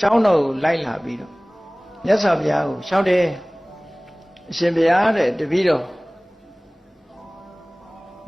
ကျောင်းတော်ကိုလိုက်လာပြီးတော့မြတ်စွာဘုရားကိုရှောက်တယ်အရှင်ဘုရားတဲ့တပည့်တော်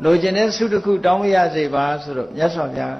လိုချင်တဲ့ဆုတစ်ခုတောင်းမရစေပါဆိုတော့မြတ်စွာဘုရား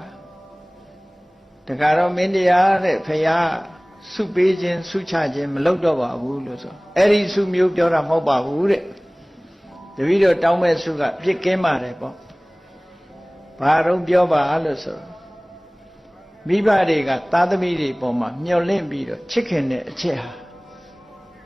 တခါတော့မင်းတရားတဲ့ဖရာဆုပေးခြင်းဆုချခြင်းမလုပ်တော့ပါဘူးလို့ဆိုအဲ့ဒီဆုမျိုးပြောတာမဟုတ်ပါဘူးတဲ့တပည့်တော်တောင်းမဲ့ဆုကပြစ်ကင်းပါတယ်ပေါ့ဘာတော့ပြောပါလို့ဆိုတော့ မိဘတွေကသားသမီးတွေပေါ်မှာမျှော်လင့်ပြီးတော့ချစ်ခင်တဲ့အချက်ဟာ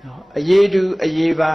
နော်အရေးတူအရေးပါ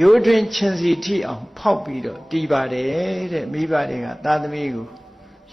ရိုးတွင်ချင်စီထိအောင် ဖောက်ပြီးတော့တီးပါတယ်တဲ့မိဘတွေကသားသမီးကို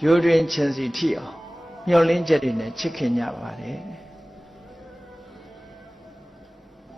ရိုးတွင်ချင်စီထိအောင်မျှော်လင့်ချက်တွေနဲ့ချစ်ခင်ကြပါတယ်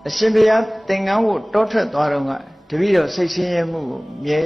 အရှင်ဘုရားသင်္ကန်းကိုတောထွက်သွားတော့ကတပည့်တော်စိတ်ဆင်းရဲမှုကိုမြဲ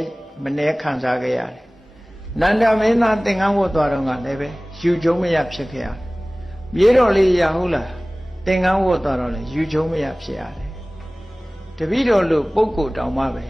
မနှဲခံစားခဲ့ရတယ် နန္ဒမင်းသားသင်္ကန်းဝတ်သွားတော့ကလည်းပဲယူကျုံမရဖြစ်ခဲ့ရတယ်မြေတော်လေးရဟုတ်လားသင်္ကန်းဝတ်သွားတော့လည်းယူကျုံမရဖြစ်ရတယ်တပည့်တော်လို့ပုဂ္ဂိုလ်တောင်မှပဲ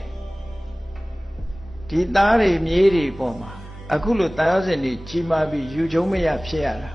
ဒီသားတွေမြေးတွေပေါ်မှာအခုလိုတာယောဇဉ်တွေကြီးမားပြီးယူကျုံမရဖြစ်ရတာ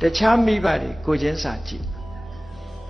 တခြားမိဘတွေကိုချင်းစာကြည့်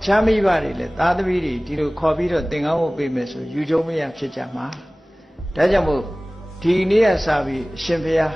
ချမ်းမိဘတွေလည်းသားသမီးတွေဒီလိုခေါ်ပြီးတော့သင်္ကန်းဝတ်ပေးမယ်ဆိုယူကျုံမရဖြစ်ကြမှာဒါကြောင့်မို့ ဒီနေ့ကစပြီးအရှင်ဘုရား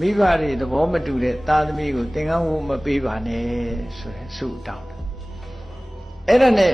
မိဘတွေသဘောမတူတဲ့သားသမီးကိုသင်္ကန်းဝတ်မပေးပါနဲ့ဆိုတဲ့ဆုတောင်းတယ်အဲ့ဒါနဲ့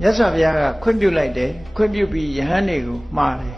မြတ်စွာဘုရားကခွင့်ပြုလိုက်တယ်ခွင့်ပြုပြီးယဟန်တွေကိုမှားတယ်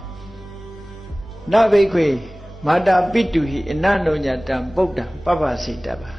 နဘိခွေမာတာပိတုဟိအနန္တောညတံပုဒ္ဒံပပ္ပစိတ္တပါ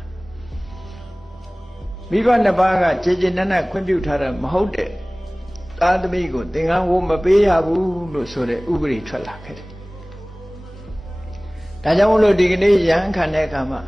မိဘနှစ်ပါးကခြေခြေနက်နက်ခွင့်ပြုထားတာမဟုတ်တဲ့သားသမီးကိုသင်္ကန်းဝတ်မပေးရဘူးလို့ဆိုတဲ့ဥပဒေထွက်လာခဲ့တယ် ဒါကြောင့်မလို့ဒီကနေ့ရဟန်းခံတဲ့အခါမှာ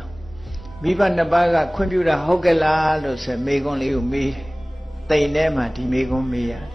မိဘနှစ်ပါးကခွင့်ပြုတာဟုတ်ကဲ့လားလို့ဆိုမေခွန်းလေးကိုမေးတယ်တိမ်ထဲမှာဒီမေခွန်းမေးရတယ်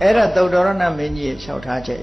အဲ့ဒါသုတ္တရဏမင်းကြီးရဲ့လျှောက်ထားချက်